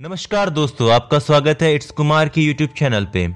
नमस्कार दोस्तों, आपका स्वागत है इट्स कुमार के यूट्यूब चैनल पे।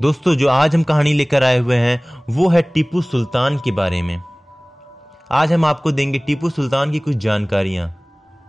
दोस्तों, जो आज हम कहानी लेकर आए हुए हैं, वो है टीपू सुल्तान के बारे में। आज हम आपको देंगे टीपू सुल्तान की कुछ जानकारियाँ।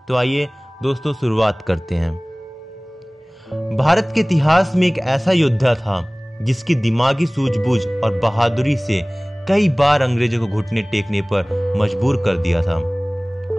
तो आइए दोस्तों, शुरुआत करते हैं। भारत के इतिहास में एक ऐसा योद्धा था, जिसकी दिमागी सूझबूझ और बहादुरी से कई बार अंग्रेज़ों को घुटने टेकने पर मजबूर कर दिया था।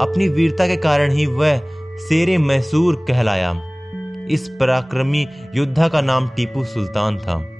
अपनी वीरता के कारण ही वह शेरे मैसूर कहलाया। इस पराक्रमी योद्धा का नाम टीपू सुल्तान था।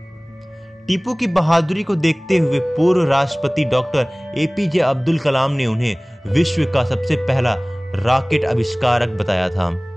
टीपू की बहादुरी को देखते हुए पूर्व राष्ट्रपति डॉक्टर एपीजे अब्दुल कलाम ने उन्हें विश्व का सबसे पहला रॉकेट आविष्कारक बताया था।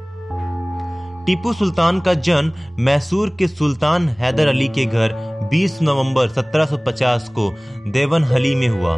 टीपू सुल्तान का जन्म मैसूर के सुल्तान हैदर अली के घर 20 नवंबर 1750 को देवनहली में हुआ।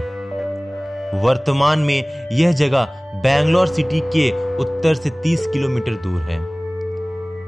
वर्तमान में यह जगह बैंगलोर सिटी के उत्तर से 30 किलोमीटर दूर है।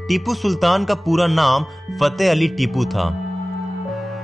टीपू सुल्तान का पूरा नाम फतेह अली टीपू था।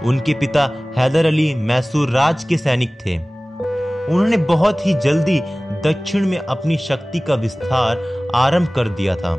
उनके पिता हैदर अली मैसूर राज के सैनिक थे। उन्होंने बहुत ही जल्दी दक्षिण में अपनी शक्ति का विस्तार आरंभ कर दिया था।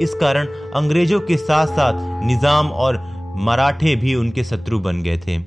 इस कारण अंग्रेज़ों के साथ साथ निज़ाम और मराठे भी उनके शत्रु बन गए थे।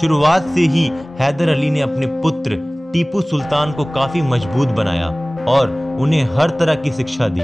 शुरुआत से ही हैदर अली ने अपने पुत्र टीपू सुल्तान को काफ़ी मज़बूत बनाया और उन्हें हर तरह की शिक्षा दी।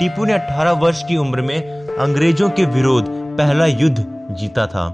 टीपू ने 18 वर्ष की उम्र में अंग्रेज़ों के विरोध पहला युद्ध जीता था।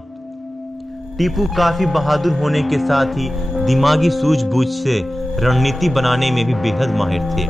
टीपू काफ़ी बहादुर होने के साथ ही दिमागी सूझबूझ से रणनीति बनाने में भी बेहद माहिर थे।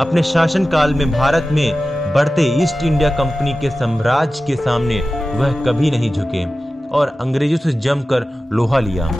अपने शासनकाल में भारत में बढ़ते ईस्ट इंडिया कंपनी के साम्राज्य के सामने वह कभी नहीं झुके और अंग्रेज़ों से जमकर लोहा लिया।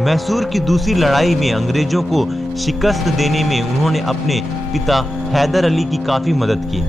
मैसूर की दूसरी लड़ाई में अंग्रेज़ों को शिकस्त देने में उन्होंने अपने पिता हैदर अली की काफ़ी मदद की।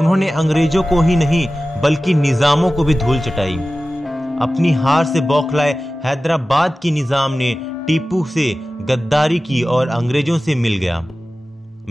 उन्होंने अंग्रेज़ों को ही नहीं, बल्कि निजामों को भी धूल चटाई। अपनी हार से बौखलाए हैदराबाद के निज़ाम ने टीपू से गद्दारी की और अंग्रेज़ों से मिल गया।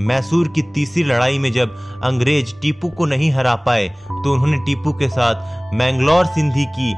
मैसूर की तीसरी लड़ाई में जब अंग्रेज़ टीपू को नहीं हरा पाए तो उन्होंने टीपू के साथ मैंगलोर सिंधी की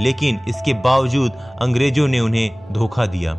लेकिन इसके बावजूद अंग्रेज़ों ने उन्हें धोखा दिया।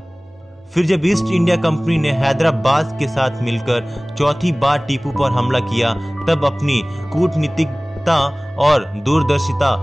फिर जब ईस्ट इंडिया कंपनी ने हैदराबाद के साथ मिलकर चौथी बार टीपू पर हमला किया, तब अपनी कूटनीतिकता और दूरदर्शिता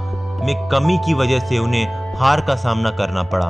में कमी की वजह से उन्हें हार का सामना करना पड़ा।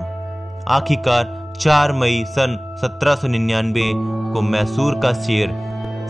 आखिरकार 4 मई सन 1799 को मैसूर का शेर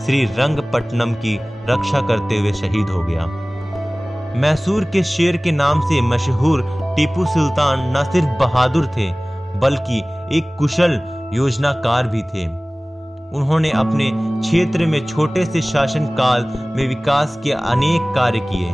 श्री रंगपट्टनम की रक्षा करते हुए शहीद हो गया। मैसूर के शेर के नाम से मशहूर टीपू सुल्तान न सिर्फ़ बहादुर थे, बल्कि एक कुशल योजनाकार भी थे। उन्होंने अपने क्षेत्र में छोटे से शासन काल में विकास के अनेक कार्य किए।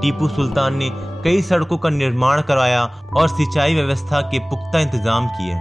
टीपू सुल्तान ने कई सड़कों का निर्माण कराया और सिंचाई व्यवस्था के पुख्ता इंतज़ाम किए।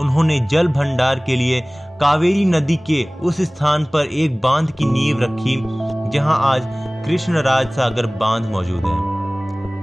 उन्होंने जल भंडार के लिए कावेरी नदी के उस स्थान पर एक बाँध की नींव रखी जहाँ आज कृष्णराज सागर बाँध मौजूद है।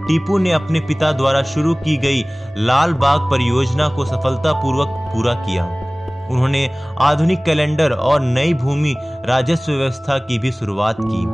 टीपू ने अपने पिता द्वारा शुरू की गई लाल बाग परियोजना को सफलतापूर्वक पूरा किया। उन्होंने आधुनिक कैलेंडर और नई भूमि राजस्व व्यवस्था की भी शुरुआत की।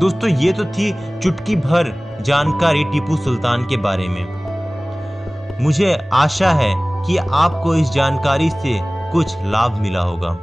दोस्तों, ये तो थी चुटकी भर जानकारी टीपू सुल्तान के बारे में। मुझे आशा है कि आपको इस जानकारी से कुछ लाभ मिला होगा।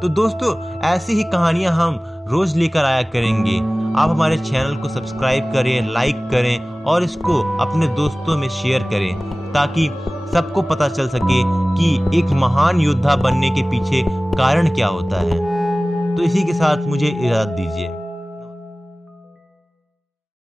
तो दोस्तों, ऐसी ही कहानियाँ हम रोज लेकर आया करेंगे। आप हमारे चैनल को सब्सक्राइब करें, लाइक करें और इसको अपने दोस्तों में शेयर करें, ताकि सबको पता चल सके कि एक महान योद्धा बनने के पीछे कारण क्या होता है। तो इसी के साथ मुझे इजाज़त दीजिए।